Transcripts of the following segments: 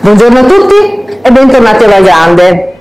Buongiorno a tutti e bentornati a Val Grande.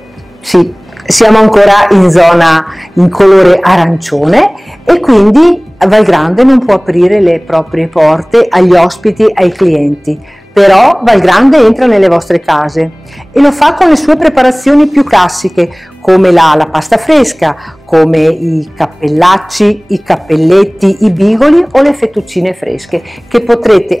Sì, siamo ancora in zona in colore arancione e quindi Val Grande non può aprire le proprie porte agli ospiti, ai clienti. Però Val Grande entra nelle vostre case e lo fa con le sue preparazioni più classiche, come la, la pasta fresca, come i cappellacci, i cappelletti, i bigoli o le fettuccine fresche che potrete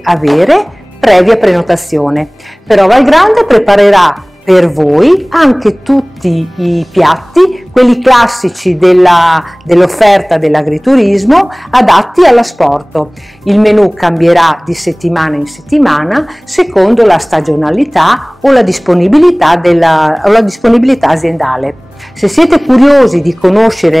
avere previa prenotazione. Però Valgrande preparerà per voi anche tutti i piatti, quelli classici dell'offerta dell'agriturismo adatti all'asporto. Il menù cambierà di settimana in settimana secondo la stagionalità o la disponibilità, della, o la disponibilità aziendale. Se siete curiosi di conoscere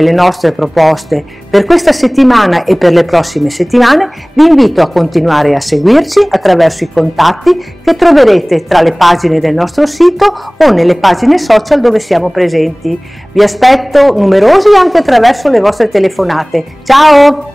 le nostre proposte per questa settimana e per le prossime settimane, vi invito a continuare a seguirci attraverso i contatti che troverete tra le pagine del nostro sito o nelle pagine social dove siamo presenti. Vi aspetto numerosi anche attraverso le vostre telefonate. Ciao!